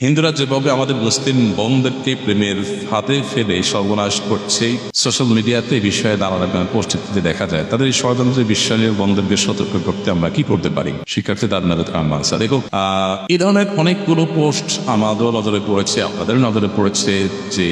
হিন্দুরা যেভাবে আমাদের মুসলিম বোনদেরকে প্রেমের হাতে ফেলে সর্বনাশ করছে সোশ্যাল মিডিয়াতে এই বিষয়ে নানা রকম পরিস্থিতিতে দেখা যায়। তাদের এই ষড়যন্ত্রের বিশ্বাসের বন্ধুকে সতর্ক করতে আমরা কি করতে পারি? শিক্ষার্থী তার আনসার দেখো আহ, এই ধরনের অনেকগুলো পোস্ট আমাদের নজরে পড়েছে আপনাদের নজরে পড়েছে যে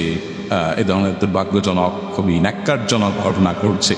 এই ধরনের দুর্ভাগ্যজনক, খুবই ন্যাক্কারজনক ঘটনা ঘটছে।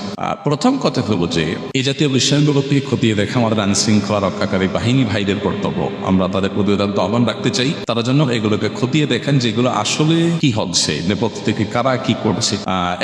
প্রথম কথা হলো যে, এই জাতীয় বিষয়গুলোকে খতিয়ে দেখা আমাদের আইন শৃঙ্খলা রক্ষাকারী বাহিনী ভাইদের কর্তব্য। আমরা তাদের প্রতি আহ্বান রাখতে চাই। তারা যেন এগুলোকে খতিয়ে দেখেন যেগুলো আসলে কি হচ্ছে, নেপথ্য থেকে কারা কি করছে।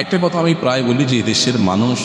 একটা কথা আমি প্রায় বলি যে দেশের মানুষ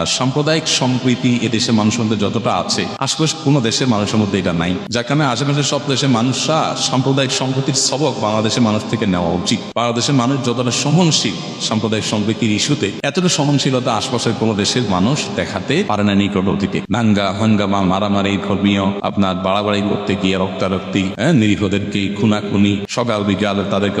সাম্প্রদায়িক সম্প্রীতি এদেশের মানুষের মধ্যে যতটা আছে, আশপাশ কোনো দেশের মানুষের মধ্যে এটা নাই। যার কারণে আশেপাশের সব দেশের মানুষরা সাম্প্রদায়িক সম্প্রীতির সবক বাংলাদেশের মানুষ থেকে নেওয়া উচিত। বাংলাদেশের মানুষ যতটা সহনশীল সাম্প্রদায়িক সম্প্রীতির ইস্যুতে এতটা সহনশীলতা আশপাশের কোনো দেশের মানুষ দেখাতে পারে না নিকট অতীতে। দাঙ্গা হাঙ্গামা মারামারি ধর্মীয় আপনার বাড়াবাড়ি করতে গিয়ে রক্তারক্তি হ্যাঁ, নিরীহদেরকে খুনাখুনি সকাল বিকাল তাদেরকে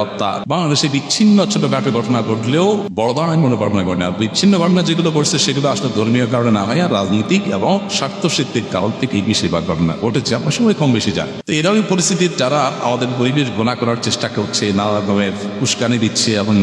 হত্যা। বাংলাদেশে বিচ্ছিন্ন ছোট ছোটখাটো ঘটনা ঘটলেও বড় ধরনের কোনো ঘটনা ঘটে না। বিচ্ছিন্ন ঘটনা যেগুলো ঘটছে সেগুলো আসলে ধর্মীয় কারণে না হয় আর রাজনৈতিক এবং স্বার্থ সিদ্ধির কারণ থেকে এই বেশিরভাগ ঘটনা ঘটেছে আমরা সবাই কম বেশি জানি তো এরকম পরিস্থিতির যারা আমাদের পরিবেশ গোনা করার চেষ্টা করছে নানা রকমের উস্কানি দিচ্ছে এবং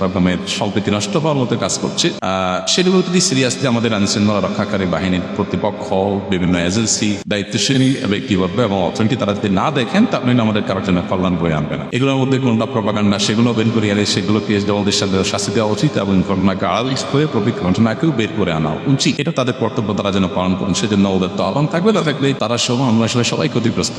রকমের সম্প্রীতি নষ্ট হওয়ার মতো কাজ করছে। আহ, সেগুলো যদি সিরিয়াসলি আমাদের আইন শৃঙ্খলা রক্ষাকারী বাহিনীর কর্তৃপক্ষ বিভিন্ন এজেন্সি দায়িত্বশীল ব্যক্তিবর্গ এবং অথরিটি তারা যদি না দেখেন তাহলে আমাদের কারোর জন্য কল্যাণ বয়ে আনবে না। এগুলোর মধ্যে কোনটা প্রপাগান্ডা সেগুলো বের করে আনে সেগুলোকে আমাদের সাথে শাস্তি দেওয়া উচিত এবং ঘটনাকে আড়াল করে প্রতি ঘটনাকেও বের করে আনা উচিত। এটা তাদের কর্তব্য তারা যেন পালন করুন। সেজন্য ওদের তো আহ্বান থাকবে না থাকলে তারা সবাই আমরা আসলে সবাই ক্ষতিগ্রস্ত।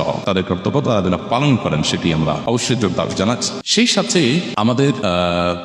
হও তাদের কর্তব্য তারা যেন পালন করেন সেটি আমরা অবশ্যই দাবি জানাচ্ছি। সেই সাথে আমাদের আহ,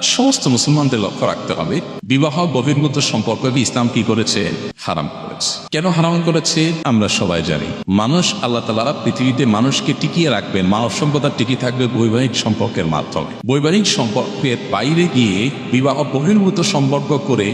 সমস্ত মুসলমানদের লক্ষ্য রাখতে হবে। বিবাহ বহির্ভূত সম্পর্ক ইসলাম কি করেছে? হারাম করেছে। কেন হারাম করেছে? আমরা সবাই জানি। মানুষ, আল্লাহ তালা পৃথিবীতে মানুষকে টিকিয়ে রাখবেন। মানব সম্পদা টিকিয়ে থাকবে বৈবাহিক সম্পর্কের মাধ্যমে। বৈবাহিক সম্পর্কের বাইরে গিয়ে বিবাহ বহির্ভূত সম্পর্ক করে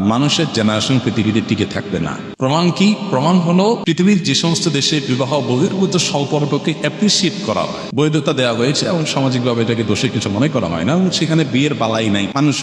মানুষের জেনারেশন পৃথিবীতে টিকে থাকবে না। প্রমাণ কি? প্রমাণ হলো পৃথিবীর যে সমস্ত দেশে বিবাহ বহির্ভূত সম্পর্ককে অ্যাপ্রিসিয়েট করা হয়। বৈধতা দেওয়া হয়েছে এবং সামাজিকভাবে এটাকে দোষে কিছু মনে করা হয় না সেখানে বিয়ের বালাই নাই। মানুষ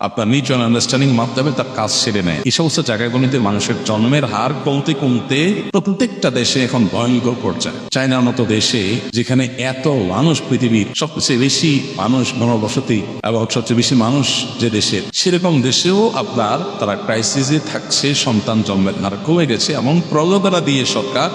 আপনার নিজ আন্ডারস্ট্যান্ডিং মাধ্যমে তার কাজ সেরে নেয়। এই সমস্ত জায়গাগুলিতে মানুষের জন্মের হার কমতে কমতে প্রত্যেকটা দেশে এখন ভয়ঙ্কর পর্যায়ে। চায়নার মতো দেশে যেখানে এত মানুষ পৃথিবীর সবচেয়ে বেশি মানুষ ঘনবসতি এবং সবচেয়ে বেশি মানুষ যে দেশের সেরকম দেশেও আপনার তারা ক্রাইসিসে থাকছে, সন্তান জন্মের হার কমে গেছে এবং প্রলোভনা দিয়ে সরকার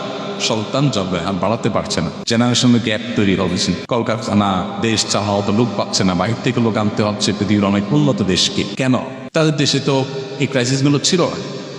সন্তান জন্মে হার বাড়াতে পারছে না। জেনারেশনের গ্যাপ তৈরি হচ্ছে কলকারখানা, দেশ চাওয়া তো লোক পাচ্ছে না বাহির থেকে লোক আনতে হচ্ছে, পৃথিবীর অনেক উন্নত দেশকে। কেন? তাদের দেশে তো এই ক্রাইসিসগুলো ছিল না।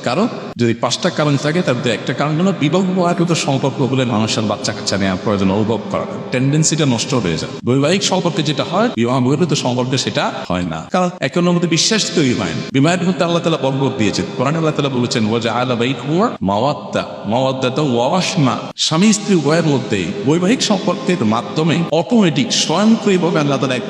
কারণ, যদি পাঁচটা কারণ থাকে, তার মধ্যে একটা কারণ হলো বিবাহ বিবাহিত সম্পর্ক বলে মানুষের বাচ্চা কাচ্চা নেওয়ার প্রয়োজন অনুভব করা টেন্ডেন্সিটা নষ্ট হয়ে যায়। বৈবাহিক সম্পর্কে যেটা হয়, বিবাহ বহির্ভূত সম্পর্কে সেটা হয় না। কারণ একে মধ্যে বিশ্বাস তৈরি হয় বিবাহের মধ্যে আল্লাহ তালা বরকত দিয়েছেন। কোরআন আল্লাহ তালা বলেছেন ওয়াজা আলা বাইক হুয়ার মাওয়াত্তা মাওয়াত্তা তো ওয়াসমা স্বামী স্ত্রী উভয়ের মধ্যে বৈবাহিক সম্পর্কের মাধ্যমে অটোমেটিক স্বয়ংক্রিয়ভাবে আল্লাহ তালা এক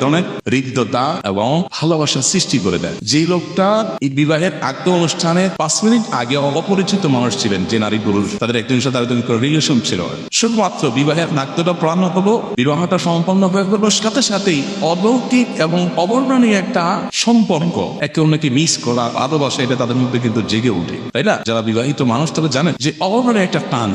ধরনের হৃদ্যতা এবং ভালোবাসার সৃষ্টি করে দেয় যে লোকটা এই বিবাহের আগ্য অনুষ্ঠানে পাঁচ মিনিট আগে অপরিচিত মানুষ ছিলেন যে নারী পুরুষ। তাদের একজনের সাথে আরেকজন রিলেশন ছিল। শুধুমাত্র বিবাহের নাগ্যটা প্রাণ হলো, বিবাহটা সম্পন্ন হয়ে গেল, সাথে সাথেই অলৌকিক এবং অবর্ণনীয় একটা সম্পর্ক। একে অন্যকে মিস করা, ভালোবাসা, এটা তাদের মধ্যে কিন্তু জেগে ওঠে, তাই না? যারা বিবাহিত মানুষ, তারা জানেন যে অবর্ণনীয় একটা টান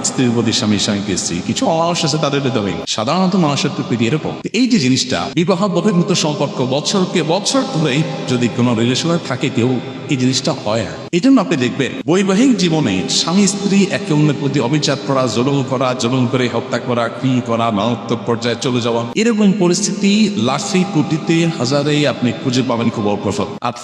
স্ত্রীর প্রতি স্বামী স্বামীকে স্ত্রী, কিছু অমানুষ আছে তাদের ভেতরে সাধারণত মানুষের তো পৃথিবী এরকম। এই যে জিনিসটা, বিবাহ বহির্ভূত সম্পর্ক, বছরকে বছর ধরে যদি কোনো রিলেশনে থাকে কেউ, এই জিনিসটা হয় না। এই জন্য আপনি দেখবেন বৈবাহিক জীবনে স্বামী স্ত্রী একে অন্যের প্রতি অবিচার করা, জলম করা, জলম করে হত্যা করা কি করা, মারাত্মক পর্যায়ে চলে যাওয়া। এরকম পরিস্থিতি লাখে কোটিতে হাজারে আপনি খুঁজে পাবেন খুব অপ্রসর আর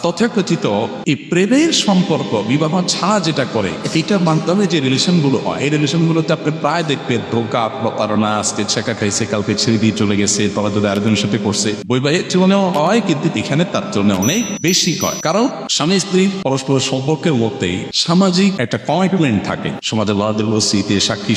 তথাকথিত এই প্রেমের সম্পর্ক, বিবাহ ছাড়া যেটা করে, এটার মাধ্যমে যে রিলেশনগুলো হয়, এই রিলেশন গুলোতে আপনি প্রায় দেখবেন ধোকা, প্রতারণা, আজকে ছেঁকা খাইছে, কালকে ছেড়ে দিয়ে চলে গেছে তবে যদি আরেকজনের সাথে করছে। বৈবাহিক জীবনেও হয়, কিন্তু এখানে তার জন্য অনেক বেশি হয়। কারণ স্বামী স্ত্রীর পরস্পর সম্পর্কের মধ্যে সামাজিক একটা কমিটমেন্ট থাকে। সমাজের লড়াদের উপস্থিতিতে সাক্ষী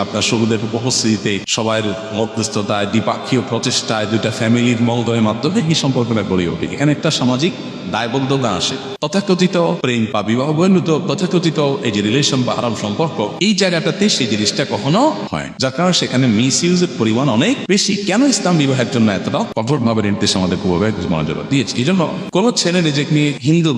আপনার সবুদের উপস্থিতিতে সবার মধ্যস্থতায়, দ্বিপাক্ষীয় প্রচেষ্টায়, দুইটা ফ্যামিলির মঙ্গলের মাধ্যমে এই সম্পর্কটা গড়ে ওঠে। এখানে একটা সামাজিক দায়বদ্ধতা আসে। তথাকথিত প্রেম বা বিবাহ বহির্ভূত তথাকথিত এই যে রিলেশন বা আরাম সম্পর্ক, এই জায়গাটাতে সেই জিনিসটা কখনো হয় যার কারণে সেখানে মিস ইউজের পরিমাণ অনেক বেশি। কেন ইসলাম বিবাহের জন্য এতটা কঠোরভাবে নির্দেশ আমাদের পূর্বে মনোযোগ দিয়েছে? এই জন্য? কোন ছেলে নিজেকে নিয়ে হিন্দু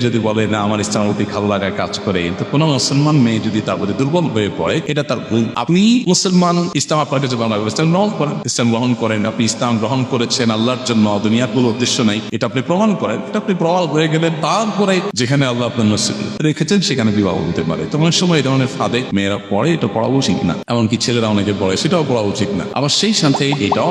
যদি বলে, না, আমার ইসলামের প্রতি ভালো লাগায় কাজ করে তো কোনো মুসলমান মেয়ে যদি তার প্রতি দুর্বল হয়ে পড়ে, এটা তার ভুল। আপনি মুসলমান, ইসলাম আপনার কাছে বাংলা ইসলাম গ্রহণ করেন। ইসলাম গ্রহণ করেন, আপনি ইসলাম গ্রহণ করেছেন আল্লাহর জন্য, দুনিয়ার কোনো উদ্দেশ্য নাই। এটা আপনি প্রমাণ করেন। এটা আপনি প্রমাণ হয়ে গেলেন, তারপরে যেখানে আল্লাহ আপনার নসিব রেখেছেন, সেখানে বিবাহ হতে পারে। তো অনেক সময় এই ধরনের ফাঁদে মেয়েরা পড়ে, এটা পড়া উচিত না। এমনকি ছেলেরা অনেকে পড়ে, সেটাও পড়া উচিত না। আবার সেই সাথে এটাও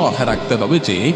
মাথায় রাখতে হবে যে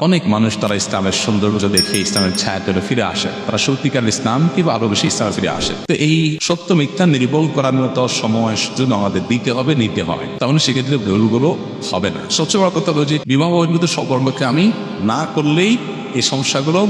অনেক মানুষ তারা ইসলামের সৌন্দর্য দেখে, ইসলামের ছায়া ফিরে আসে। তারা সত্যিকার ইসলাম কিংবা আরও বেশি ইসলামে ফিরে আসে। তো এই সত্য মিথ্যা নির্বল করার মতো সময় সুযোগ আমাদের দিতে হবে, নিতে হবে তাহলে সেক্ষেত্রে ভুলগুলো হবে না। সবচেয়ে বড় কথা হলো যে, বিবাহ বহির্ভূত সকর্মকে আমি না করলেই এই সমস্যাগুলো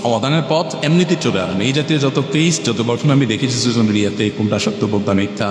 সমাধানের পথ এমনিতে চলে আসবে এই জাতীয় যত কেস যত ঘটনা আমি দেখেছি সোশ্যাল মিডিয়াতে কোনটা সত্য, কোনটা মিথ্যা,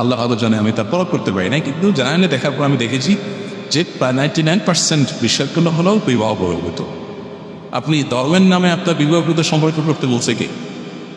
আল্লাহ ভালো জানে, আমি তার পরখ করতে পারি না কিন্তু জানালে দেখার পর আমি দেখেছি যে প্রায় নাইনটি নাইন পার্সেন্ট বিষয়গুলো হলো বিবাহ বহির্ভূত। আপনি ধর্মের নামে আপনার বিবাহিত সম্পর্ক করতে বলছে কি?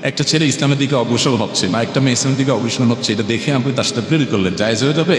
একটা ছেলে ইসলামের দিকে অগ্রসর হচ্ছে বা একটা মেয়ে ইসলামের দিকে অগ্রসর হচ্ছে, এটা দেখে আপনি তার সাথে প্রেরিত করলেন, জায়জ হয়ে যাবে।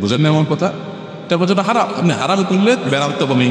বুঝেন না এমন কথা? এটা বোঝাটা হারাম। আপনি হারাম করলে বেড়াম তো কমে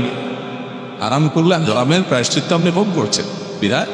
আরাম করলে ধর্মের প্রায়শ্চিত্ত আপনি ভোগ করছেন। বিরাট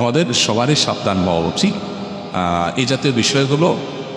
আমাদের সবারই সাবধান হওয়া উচিত। এই জাতীয় বিষয়গুলো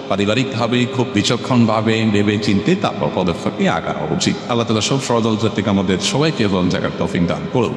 পারিবারিকভাবে খুব বিচক্ষণভাবে ভেবে চিনতে তারপর পদক্ষেপে আগা উচিত। আল্লাহ তালা সব ষড়যন্ত্র থেকে আমাদের সবাইকে এবং জায়গার তফিক দান করুন।